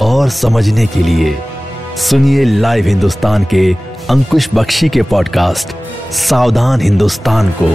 और समझने के लिए सुनिए लाइव हिंदुस्तान के अंकुश बख्शी के पॉडकास्ट सावधान हिंदुस्तान को।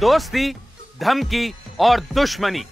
दोस्ती, धमकी और दुश्मनी,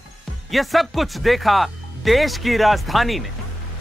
ये सब कुछ देखा देश की राजधानी ने।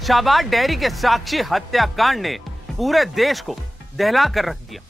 शाबाद डेयरी के साक्षी हत्याकांड ने पूरे देश को दहला कर रख दिया।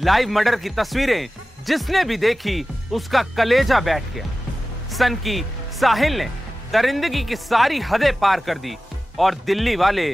लाइव मर्डर की तस्वीरें जिसने भी देखी, उसका कलेजा बैठ गया। सन की साहिल ने दरिंदगी की सारी हदें पार कर दी और दिल्ली वाले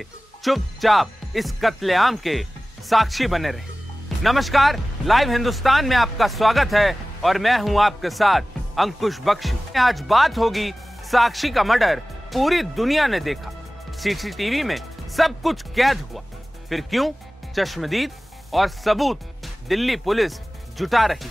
चुपचाप इस कत्लेआम के साक्षी बने रहे। नमस्कार, लाइव हिंदुस्तान में आपका स्वागत है और मैं हूँ आपके साथ अंकुश बख्शी। आज बात होगी साक्षी का मर्डर पूरी दुनिया ने देखा। सीसीटीवी में सब कुछ कैद हुआ। फिर क्यों चश्मदीद और सबूत दिल्ली पुलिस जुटा रही?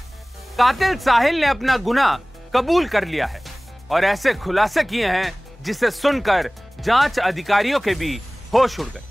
कातिल साहिल ने अपना गुना कबूल कर लिया है और ऐसे खुलासे किए हैं जिसे सुनकर जाँच अधिकारियों के भी होश उड़ गए।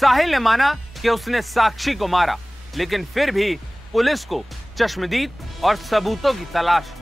साहिल ने माना कि उसने साक्षी को मारा, लेकिन फिर भी पुलिस को चश्मदीद और सबूतों की तलाश।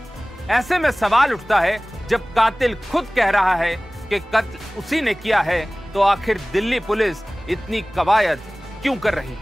ऐसे में सवाल उठता है, जब कातिल खुद कह रहा है कि कत्ल उसी ने किया है तो आखिर दिल्ली पुलिस इतनी कवायद क्यों कर रही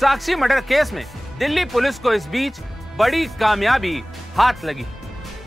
साक्षी मर्डर केस में दिल्ली पुलिस को इस बीच बड़ी कामयाबी हाथ लगी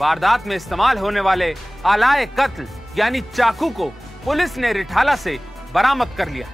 वारदात में इस्तेमाल होने वाले आलाए कत्ल, यानी चाकू को पुलिस ने रिठाला से बरामद कर लिया,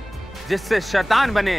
जिससे शैतान बने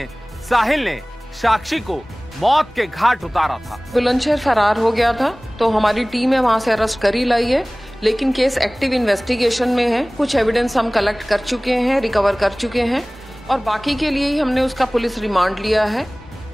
साहिल ने साक्षी को मौत के घाट उतारा था। बुलंदशहर फरार हो गया था तो हमारी टीम है, वहाँ से अरेस्ट कर ही लाई है, लेकिन केस एक्टिव इन्वेस्टिगेशन में है। कुछ एविडेंस हम कलेक्ट कर चुके हैं रिकवर कर चुके हैं, और बाकी के लिए ही हमने उसका पुलिस रिमांड लिया है।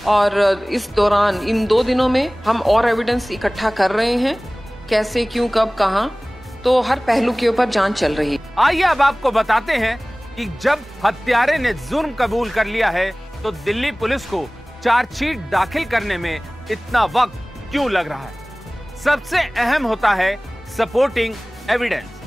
और इस दौरान, इन दो दिनों में हम और एविडेंस इकट्ठा कर रहे हैं। कैसे, क्यों, कब, कहा तो हर पहलू के ऊपर जाँच चल रही आइए अब आपको बताते हैं कि जब हत्यारे ने जुर्म कबूल कर लिया है तो दिल्ली पुलिस को चार्जशीट दाखिल करने में इतना वक्त क्यों लग रहा है? सबसे अहम होता है सपोर्टिंग एविडेंस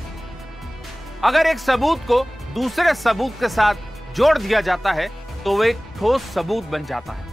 अगर एक सबूत को दूसरे सबूत के साथ जोड़ दिया जाता है तो वो एक ठोस सबूत बन जाता है।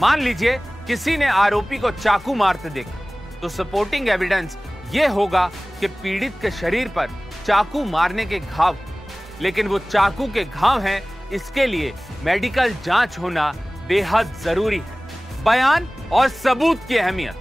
मान लीजिए, किसी ने आरोपी को चाकू मारते देखा तो सपोर्टिंग एविडेंस ये होगा कि पीड़ित के शरीर पर चाकू मारने के घाव। लेकिन वो चाकू के घाव हैं, इसके लिए मेडिकल जाँच होना बेहद ज़रूरी है। बयान और सबूत की अहमियत।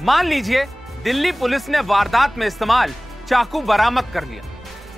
मान लीजिए, दिल्ली पुलिस ने वारदात में इस्तेमाल चाकू बरामद कर लिया।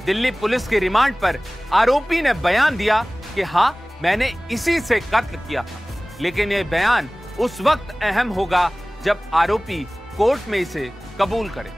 दिल्ली पुलिस के रिमांड पर आरोपी ने बयान दिया कि हाँ मैंने इसी से कत्ल किया था। लेकिन यह बयान उस वक्त अहम होगा जब आरोपी कोर्ट में इसे कबूल करे।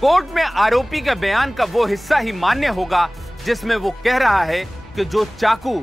कोर्ट में आरोपी के बयान का वो हिस्सा ही मान्य होगा, जिसमें वो कह रहा है कि जो चाकू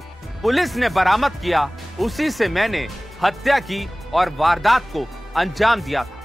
पुलिस ने बरामद किया, उसी से मैंने हत्या की और वारदात को अंजाम दिया था।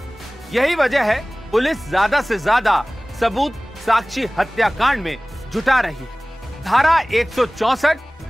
यही वजह है, पुलिस ज़्यादा से ज़्यादा सबूत साक्षी हत्याकांड में जुटा रही धारा एक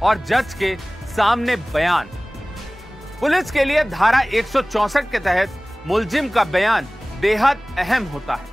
और जज के सामने बयान। पुलिस के लिए धारा एक के तहत मुलजिम का बयान बेहद अहम होता है,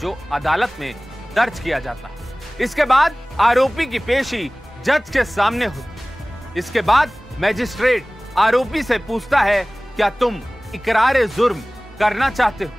जो अदालत में दर्ज किया जाता है। इसके बाद आरोपी की पेशी जज के सामने होती इसके बाद मैजिस्ट्रेट आरोपी से पूछता है, क्या तुम इकरार जुर्म करना चाहते हो?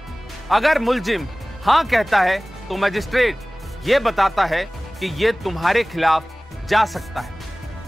अगर मुलजिम हाँ कहता है तो मजिस्ट्रेट ये बताता है कि ये तुम्हारे खिलाफ जा सकता है।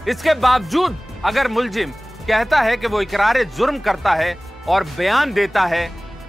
इसके बावजूद अगर मुलजिम कहता है कि वो इकरार जुर्म करता है और बयान देता है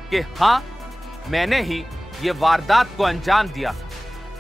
कि हाँ मैंने ही ये वारदात को अंजाम दिया।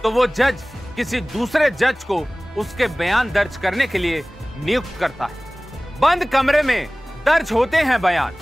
तो वो जज किसी दूसरे जज को उसके बयान दर्ज करने के लिए नियुक्त करता है। बंद कमरे में दर्ज होते हैं बयान।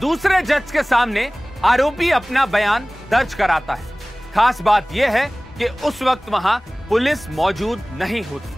दूसरे जज के सामने आरोपी अपना बयान दर्ज कराता है। खास बात यह है कि उस वक्त वहाँ पुलिस मौजूद नहीं होती।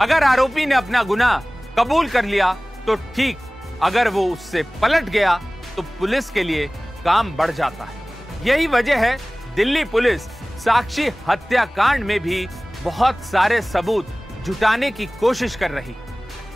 अगर आरोपी ने अपना गुनाह कबूल कर लिया तो ठीक। अगर वो उससे पलट गया तो पुलिस के लिए काम बढ़ जाता है। यही वजह है दिल्ली पुलिस साक्षी हत्याकांड में भी बहुत सारे सबूत जुटाने की कोशिश कर रही।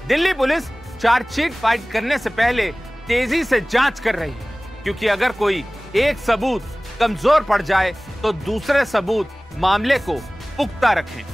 दिल्ली पुलिस चार्जशीट फाइट करने से पहले तेज़ी से जाँच कर रही है, क्योंकि अगर कोई एक सबूत कमज़ोर पड़ जाए तो दूसरे सबूत मामले को पुख्ता रखें।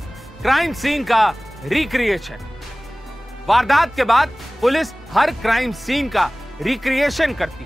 क्राइम सीन का रिक्रिएशन। वारदात के बाद पुलिस हर क्राइम सीन का रिक्रिएशन करती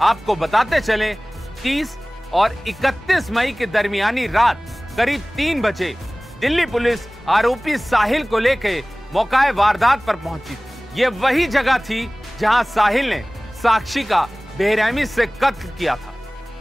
आपको बताते चले 30 और 31 मई के दरमियानी रात करीब तीन बजे दिल्ली पुलिस आरोपी साहिल को लेकर मौकाए वारदात पर पहुँची। ये वही जगह थी जहाँ साहिल ने साक्षी का बेरहमी से कत्ल किया था।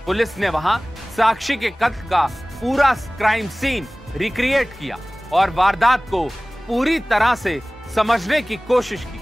पुलिस ने वहाँ साक्षी के कत्ल का पूरा क्राइम सीन रिक्रिएट किया और वारदात को पूरी तरह से समझने की कोशिश की।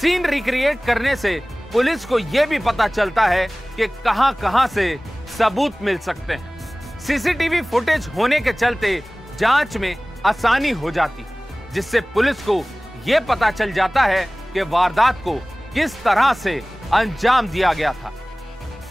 सीन रिक्रिएट करने से पुलिस को यह भी पता चलता है कि कहाँ कहाँ से सबूत मिल सकते हैं। सीसीटीवी फुटेज होने के चलते जाँच में आसानी हो जाती, जिससे पुलिस को यह पता चल जाता है कि वारदात को किस तरह से अंजाम दिया गया था।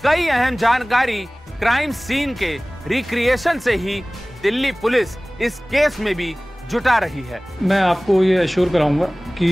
कई अहम जानकारी क्राइम सीन के रिक्रिएशन से ही दिल्ली पुलिस इस केस में भी जुटा रही है। मैं आपको ये अश्योर कराऊँगा कि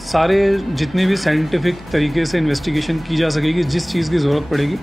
सारे जितने भी साइंटिफिक तरीके से इन्वेस्टिगेशन की जा सकेगी जिस चीज़ की ज़रूरत पड़ेगी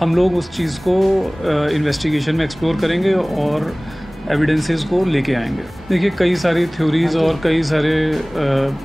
हम लोग उस चीज़ को इन्वेस्टिगेशन में एक्सप्लोर करेंगे और एविडेंसेस को लेके आएँगे। देखिए कई सारी थ्योरीज और कई सारे आ, आ,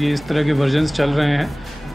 ये इस तरह के वर्जन्स चल रहे हैं।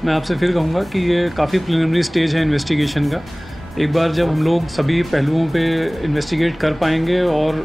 मैं आपसे फिर कहूँगा कि ये काफ़ी प्रिलिमिनरी स्टेज है इन्वेस्टिगेशन का। एक बार जब हम लोग सभी पहलुओं पे इन्वेस्टिगेट कर पाएँगे और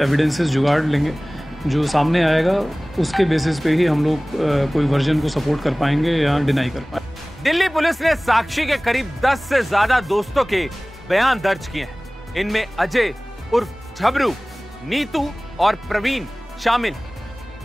एविडेंसेस जुगाड़ लेंगे जो सामने आएगा, उसके बेसिस पे ही हम लोग कोई वर्जन को सपोर्ट कर पाएँगे या डिनाई कर पाएँगे। दिल्ली पुलिस ने साक्षी के करीब 10 से ज़्यादा दोस्तों के बयान दर्ज किए हैं। इनमें अजय, उर्फ़ झबरू, नीतू और प्रवीण शामिल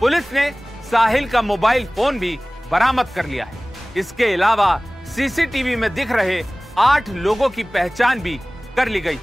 पुलिस ने साहिल का मोबाइल फ़ोन भी बरामद कर लिया है। इसके अलावा सीसीटीवी में दिख रहे आठ लोगों की पहचान भी कर ली गई।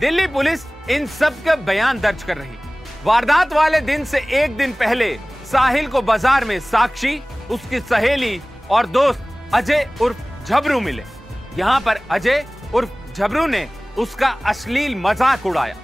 दिल्ली पुलिस इन सब के बयान दर्ज कर रही वारदात वाले दिन से एक दिन पहले साहिल को बाज़ार में साक्षी, उसकी सहेली और दोस्त अजय उर्फ़ झबरू मिले। यहाँ पर अजय उर्फ़ झबरू ने उसका अश्लील मज़ाक उड़ाया।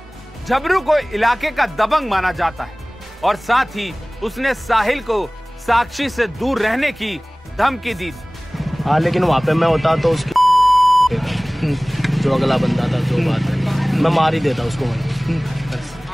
झबरू को इलाके का दबंग माना जाता है और साथ ही उसने साहिल को साक्षी से दूर रहने की धमकी दी। हाँ लेकिन वहाँ पे मैं होता तो उसकी जो अगला बंदा था, जो बात है, मैं मार ही देता उसको। वहीं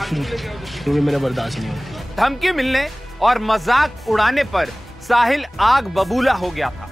क्योंकि मेरे बर्दाश्त नहीं होती। धमकी मिलने और मज़ाक उड़ाने पर साहिल आग बबूला हो गया था।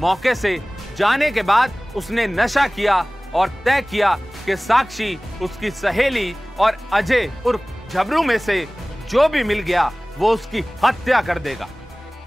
मौके से जाने के बाद उसने नशा किया और तय किया कि साक्षी, उसकी सहेली और अजय उर्फ़ झबरू में से जो भी मिल गया, वो उसकी हत्या कर देगा।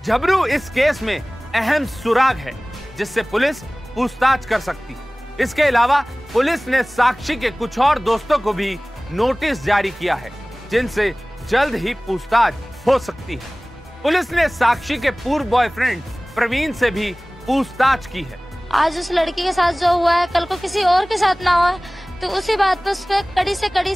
झबरू इस केस में अहम सुराग है, जिससे पुलिस पूछताछ कर सकती। इसके अलावा पुलिस ने साक्षी के कुछ और दोस्तों को भी नोटिस जारी किया है, जिनसे जल्द ही पूछताछ हो सकती है। पुलिस ने साक्षी के पूर्व बॉयफ्रेंड प्रवीण से भी पूछताछ की है। आज उस लड़की के साथ जो हुआ है, कल को किसी और के साथ ना हो तो उसी बात पर उस पर कड़ी से कड़ी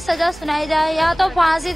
सजा सुनाई जाए, या तो फांसी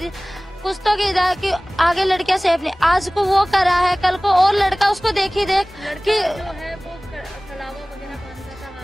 कुछ तो की जाए कि आगे लड़कियाँ सेफ़ नहीं। आज को वो करा है, कल को और लड़का उसको देखी देख कि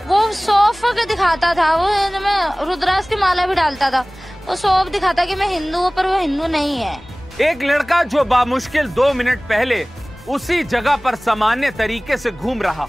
वो सौफ के दिखाता था, वो में रुद्राक्ष की माला भी डालता था। वो सौफ दिखाता कि मैं हिंदू हूँ, पर वो हिंदू नहीं है। एक लड़का जो बामुश्किल दो मिनट पहले उसी जगह पर सामान्य तरीके से घूम रहा,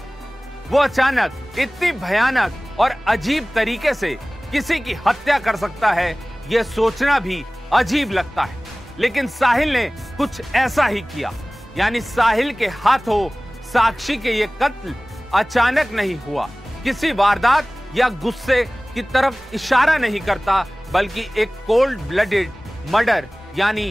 वो अचानक इतनी भयानक और अजीब तरीके से किसी की हत्या कर सकता है, ये सोचना भी अजीब लगता है। लेकिन साहिल ने कुछ ऐसा ही किया, यानी साहिल के हाथों साक्षी के ये कत्ल अचानक नहीं हुआ। किसी वारदात या गुस्से की तरफ़ इशारा नहीं करता बल्कि एक कोल्ड ब्लडेड मर्डर यानी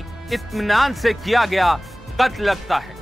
इत्मीनान से किया गया कत्ल लगता है।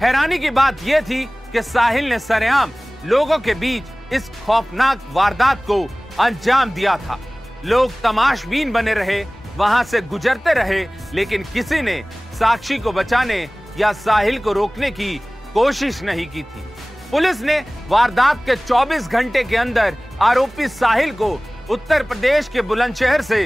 हैरानी की बात यह थी कि साहिल ने सरेआम लोगों के बीच इस खौफनाक वारदात को अंजाम दिया था। लोग तमाशबीन बने रहे, वहाँ से गुजरते रहे, लेकिन किसी ने साक्षी को बचाने या साहिल को रोकने की कोशिश नहीं की थी। पुलिस ने वारदात के 24 घंटे के अंदर आरोपी साहिल को उत्तर प्रदेश के बुलंदशहर से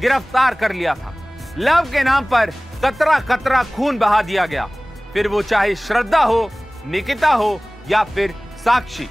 गिरफ़्तार कर लिया था। लव के नाम पर कतरा कतरा खून बहा दिया गया। फिर वो चाहे श्रद्धा हो, निकिता हो या फिर साक्षी।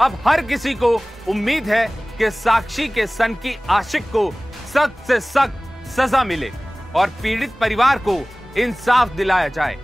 अब हर किसी को उम्मीद है कि साक्षी के सन की आशिक को सख्त से सख्त सजा मिले और पीड़ित परिवार को इंसाफ दिलाया जाए।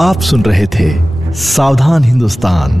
आप सुन रहे थे सावधान हिंदुस्तान।